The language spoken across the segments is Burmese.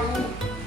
ဘူး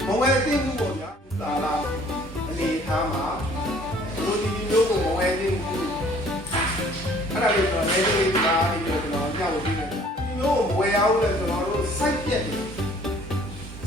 မဝယ်သိဘူးပေါ့ဗျာလာလာအနေထားမှာလူဒီဒီမျိုးကိုမဝယ်သိဘူးအဲ့ဒါလေးတော့လည်းဒီလိုပါဒီလိုတော့ညောက်ပြီးတယ်ဒီမျိုးကိုမဝယ်ရဘူးလဲဆိုတော့တို့စိုက်ပြက်တယ်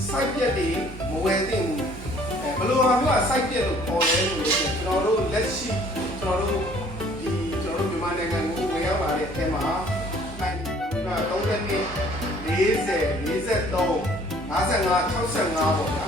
စိုက်ပြက်တယ်မဝယ်သိဘူးဘလို့ဟာမျိုးကစိုက်ပြက်လို့ခေါ်လဲဆိုလို့ကျွန်တော်တို့လက်ရှိကျွန်တော်တို့ဒီကျွန်တော်တို့မြန်မာနိုင်ငံကိုဝယ်ရောက်လာတဲ့အထက်မှာတိုင်းက32 40 43 55 65ပေါ့ဗျာ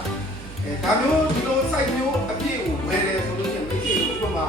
အဲဒါမျိုးဒီလို site မျိုးအပြည့်ကိုဝယ်တယ်ဆိုလို့ရှိရင်မရှိဘူးဥပမာ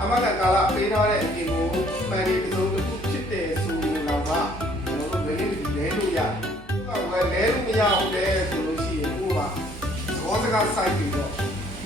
အမကကာလပေးထားတဲ့အပြင်ကိုမှန်ဒီတစ်စုံတစ်ခုဖြစ်တယ်ဆိုတော့ကကျွန်တော်တို့လည်းလဲလို့ရတယ်။ဟိုကဝယ်လဲလို့မရဘူးလေဆိုလို့ရှိရင်ဥပမာသဘောစကား site ပြီးတော့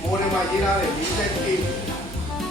မော်ဒယ်မှာရေးထားတဲ့ 40 k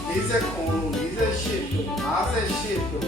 40ခု48တို့58တို့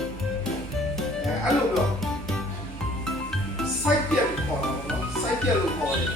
အဲအဲ့လိုတော့ site ပြက်လို့ခေါ်တာပေါ့နော် site ပြက်လို့ခေါ်တယ်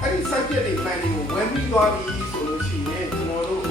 အဲ့ဒီ site ပြက်တွေမှန်တွေကိုဝယ်ပြီးသွားပြီဆိုလို့ရှိရင်ကျွန်တော်တို့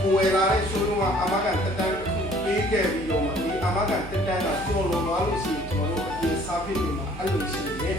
ကိုယ်ဝယ်လာတဲ့ showroom ကအမကန်တက်တန်းတစ်ခုပေးခဲ့ပြီးတော့မှဒီအမကန်တက်တန်းကကျော်လွန်သွားလို့ရှိရင်ကျွန်တော်တို့အပြင် service တွေမှာအဲ့လိုရှိရင်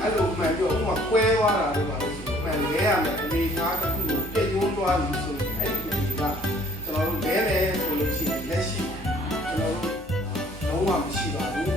အဲ့လိုမှန်ပြီးတော့ဥပမာကွဲသွားတာတို့ပါလို့ရှိရင်မှန်လဲရမယ်အနေထားတစ်ခုကိုပြည့်ရုံးသွားပြီဆိုရင်အဲ့ဒီတွေကကျွန်တော်တို့လဲမယ်ဆိုလို့ရှိရင်လက်ရှိကျွန်တော်တို့လုံးဝမရှိပါဘူး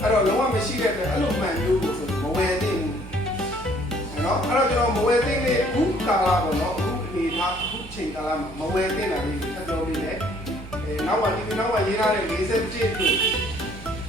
အဲ့တော့လုံးဝမရှိတဲ့အတွက်အဲ့လိုမှန်မျိုးကိုဆိုမ ဝယ်သင့်ဘူးအဲ့တော့အဲ့တော့ကျွန်တော်မဝယ်သင့်တဲ့အခုကာလပေါ့နော်အခုအနေထားအခုချိန်ကာလမှာမဝယ်သင့်တာလေးထပ်ပြောပြီးလေအဲနောက်မှဒီဒီနောက်မှရေးထားတဲ့47တို့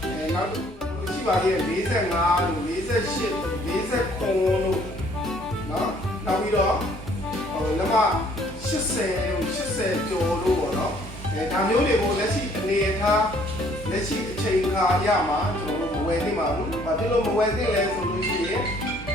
အဲနောက်ရှိပါသေးတယ်45တို့48 49တို့နော်နောက်ပြီးတော့ဟိုလက်မ80 80ကျော်လို့ပေါ့နော်အဲဒါမျိုးတွေကိုလက်ရှိအနေထားလက်ရှိအချိန်ခါရမှာကျွန်တော်တို့မ ဝယ်သင့်ပါဘူး။ဘာဖြစ်လို့မဝယ်သင့်လဲဆိုလို့ရှိရင်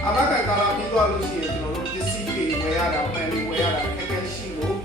အမကန်ကာလာပြီးသွားလို့ရှိရင်ကျွန်တော်တို့ပစ္စည်းတွေဝယ်ရတာပန်တွေဝယ်ရတာခက်ခဲရှိလို့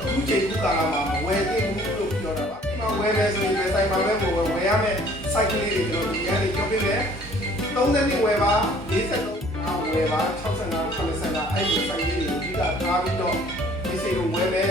အခုချိန်ခုကာလာမှာမဝယ်သင့်ဘူးလို့ပြောတာပါ။ဒီမှာဝယ်မယ်ဆိုရင်လည်းစိုက်ပါပဲဝယ်ဝယ်ရမယ်စိုက်ကလေးတွေကျွန်တော်ဒီကနေပြောပြမယ်။30နှစ်ဝယ်ပါ43အောက်ဝယ်ပါ65 85အဲ့ဒီစိုက်လေးတွေအဓိကထားပြီးတော့ဒီစိတ်ကိုဝယ်မယ်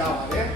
ရပါတယ်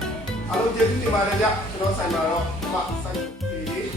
အားလုံးကျေးဇူးတင်ပါတယ်ဗျကျွန်တော်ဆိုင်မှာတော့အမဆိုင်လေး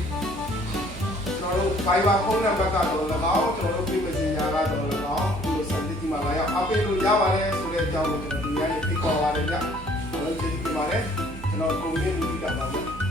ကျွန်တော်တို့ Viber ဖုန်းနံပါတ်ကတော့၎င်းကျွန်တော်တို့ Pay Messenger ကတော့၎င်းဒီလိုဆိုင်ဒီမှာလာရောက်အပေးလို့ရပါတယ်ဆိုတဲ့အကြောင်းကိုကျွန်တော်ဒီနေ့ဖိတ်ခေါ်ပါတယ်ဗျအားလုံးကျေးဇူးတင်ပါတယ်ကျွန်တော်ကုန်ရင်းလူကြီးတာပါဗျ